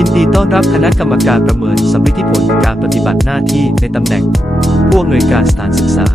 ยินดีต้อนรับคณะกรรมการประเมินสำฤทธิผลการปฏิบัติหน้าที่ในตำแหน่ง ผู้อำนวยการสถานศึกษา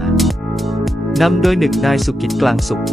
นำโดยหนึ่งนายสุกิจกลางสุข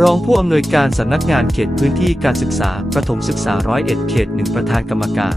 รองผู้อำนวยการสำนักงานเขตพื้นที่การศึกษาประถมศึกษาร้อยเอ็ดเขตหนึ่งประธานกรรมการ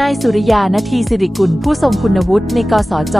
นายสุริยานาทีสิริกุลผู้ทรงคุณวุฒิในกสจ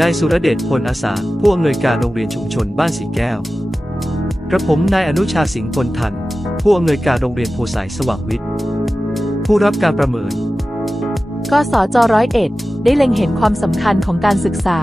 นายสุรเดชพลอาสาผู้อำนวยการโรงเรียนชุมชนบ้านสีแก้ว กระผมนายอนุชาสิงห์พลทัน ผู้อำนวยการโรงเรียนโพสายสว่างวิทย์ ผู้รับการประเมิน กสจร้อยเอ็ดได้เล็งเห็นความสำคัญของการศึกษา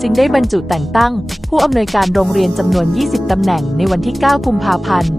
จึงได้บรรจุแต่งตั้ง ผู้อำนวยการโรงเรียนจำนวน 20 ตำแหน่งในวันที่ 9 กุมภาพันธ์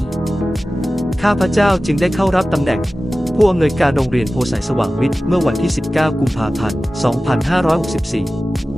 2564 ข้าพเจ้าจึงได้เข้ารับตำแหน่ง ผู้อำนวยการโรงเรียนโพสายสว่างวิทย์เมื่อวันที่ 19 กุมภาพันธ์ 2564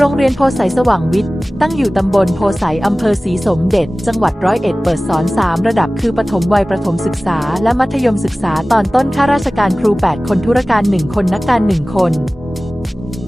โรงเรียนโพไสสว่างวิทย์ ตั้งอยู่ตำบลโพไสอำเภอศรีสมเด็จ จังหวัดร้อยเอ็ดเปิดสอน 3 ระดับคือปฐมวัยประถมศึกษา และมัธยมศึกษาตอนต้นข้าราชการครู 8 คนธุรการ 1 คนนักการ 1 คน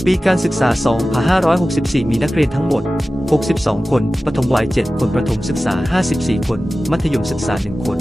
ปีการศึกษา 2564 มีนักเรียนทั้งหมด 62 คนปฐมวัย 7 คนประถมศึกษา 54 คน มัธยมศึกษา 1 คน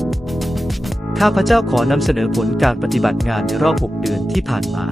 ข้าพเจ้าขอนำเสนอผลการปฏิบัติงานในรอบ 6 เดือนที่ผ่านมา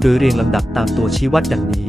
โดยเรียงลำดับตามตัวชี้วัดดังนี้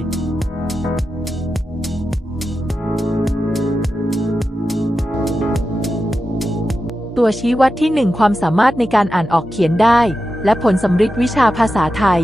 ตัวชี้วัดที่ 1 ความสามารถในการอ่านออกเขียนได้ และผลสำฤทธิ์วิชาภาษาไทย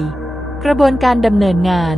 กระบวนการดำเนินงาน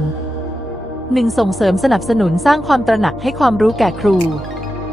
1. ส่งเสริมสนับสนุนสร้างความตระหนักให้ความรู้แก่ครู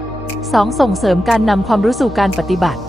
2. ส่งเสริมการนำความรู้สู่การปฏิบัติ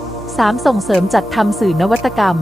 3. ส่งเสริมจัดทำสื่อนวัตกรรม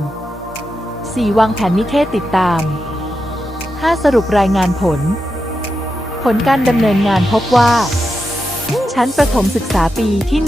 4. วางแผนนิเทศติดตาม 5. สรุปรายงานผล ผลการดำเนินงานพบว่า ชั้นประถมศึกษาปีที่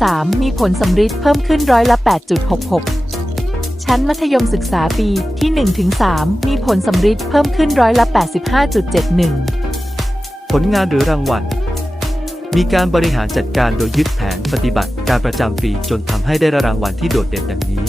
1-3 มีผลสำฤทธิ์เพิ่มขึ้นร้อยละ 8.66 ชั้นมัธยมศึกษาปีที่ 1-3 มีผลสำฤทธิ์เพิ่มขึ้นร้อยละ 85.71 ผลงานหรือรางวัล มีการบริหารจัดการโดยยึดแผนปฏิบัติการประจำปีจนทำให้ได้รางวัลที่โดดเด่นดังนี้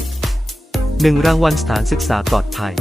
1. รางวัลสถานศึกษาปลอดภัย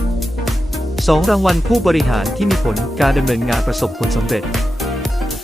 2. รางวัลผู้บริหารที่มีผลการดำเนินงานประสบผลสำเร็จ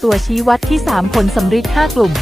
ตัวชี้วัดที่ 3 ผลสำฤทธิ์5กลุ่ม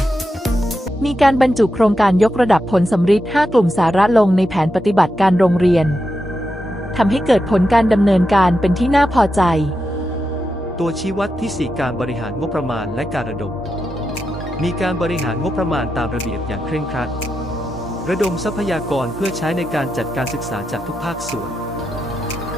มีการบรรจุโครงการยกระดับผลสำฤทธิ์5กลุ่มสาระลงในแผนปฏิบัติการโรงเรียนทำให้เกิดผลการดำเนินการเป็นที่น่าพอใจ ตัวชี้วัดที่ 4 การบริหารงบประมาณและการระดม มีการบริหารงบประมาณตามระเบียบอย่างเคร่งครัด ระดมทรัพยากรเพื่อใช้ในการจัดการศึกษาจากทุกภาคส่วน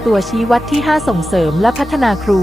ตัวชี้วัดที่ 5 ส่งเสริมและพัฒนาครู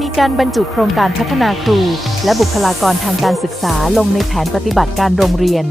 มีการบรรจุโครงการพัฒนาครู และบุคลากรทางการศึกษาลงในแผนปฏิบัติการโรงเรียน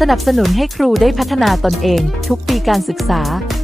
สนับสนุนให้ครูได้พัฒนาตนเอง ทุกปีการศึกษา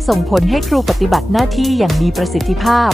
ส่งผลให้ครูปฏิบัติหน้าที่อย่างมีประสิทธิภาพ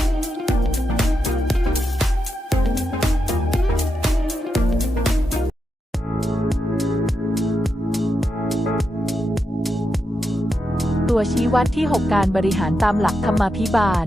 ตัวชี้วัดที่ 6 การบริหารตามหลักธรรมาภิบาล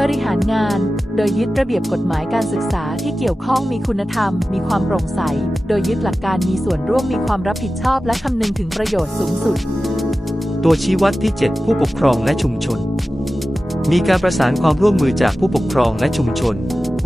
บริหารงาน โดยยึดระเบียบกฎหมายการศึกษาที่เกี่ยวข้องมีคุณธรรม มีความโปร่งใส โดยยึดหลักการมีส่วนร่วมมีความรับผิดชอบ และคำนึงถึงประโยชน์สูงสุด ตัวชี้วัดที่ 7 ผู้ปกครองและชุมชน มีการประสานความร่วมมือจากผู้ปกครองและชุมชน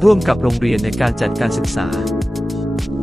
ร่วมกับโรงเรียนในการจัดการศึกษา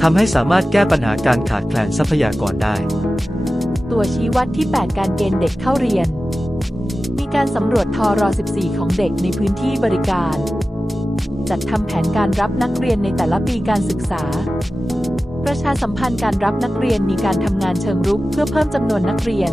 ทำให้สามารถแก้ปัญหาการขาดแคลนทรัพยากรได้ ตัวชี้วัดที่ 8 การเกณฑ์เด็กเข้าเรียนมี การสำรวจทอร14 ของเด็กในพื้นที่บริการ จัดทำแผนการรับนักเรียนในแต่ละปีการศึกษา ประชาสัมพันธ์การรับนักเรียนมีการทำงานเชิงรุกเพื่อเพิ่มจำนวนนักเรียน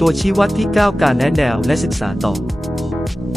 ตัวชี้วัดที่ 9 การแนะแนวและศึกษาต่อ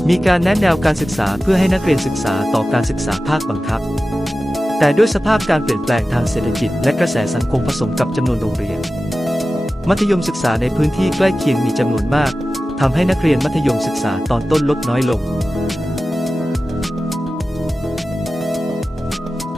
มีการแนะแนวการศึกษาเพื่อให้นักเรียนศึกษาต่อการศึกษาภาคบังคับ แต่ด้วยสภาพการเปลี่ยนแปลงทางเศรษฐกิจ และกระแสสังคมผสมกับจำนวนโรงเรียน มัธยมศึกษาในพื้นที่ใกล้เคียงมีจำนวนมาก ทำให้นักเรียนมัธยมศึกษาตอนต้นลดน้อยลง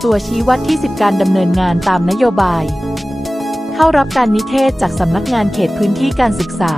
ตัวชี้วัดที่ 10 การดำเนินงานตามนโยบาย เข้ารับการนิเทศจากสำนักงานเขตพื้นที่การศึกษา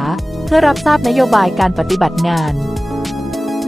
เพื่อรับทราบนโยบายการปฏิบัติงาน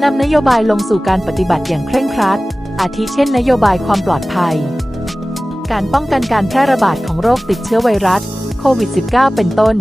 นำนโยบายลงสู่การปฏิบัติอย่างเคร่งครัด อาทิเช่น นโยบายความปลอดภัย การป้องกันการแพร่ระบาดของโรคติดเชื้อไวรัสโควิด -19 เป็นต้น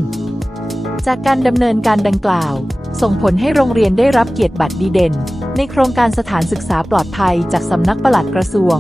จากการดำเนินการดังกล่าว ส่งผลให้โรงเรียนได้รับเกียรติบัตรดีเด่น ในโครงการสถานศึกษาปลอดภัยจากสำนักปลัดกระทรวง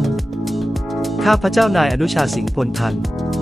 ข้าพเจ้านายอนุชาสิงห์พลทัน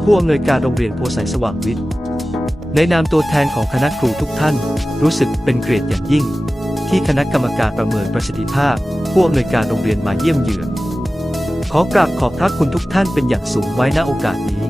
ผู้อำนวยการโรงเรียนโพไสสว่างวิทย์ ในนามตัวแทนของคณะครูทุกท่าน รู้สึกเป็นเกียรติอย่างยิ่ง ที่คณะกรรมการประเมินประสิทธิภาพ ผู้อำนวยการโรงเรียนมาเยี่ยมเยือน ขอกราบขอบพระคุณทุกท่านเป็นอย่างสูงไว้ณโอกาสนี้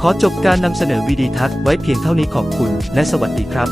ขอจบการนำเสนอวีดีทัศน์ไว้เพียงเท่านี้ขอบคุณและสวัสดีครับ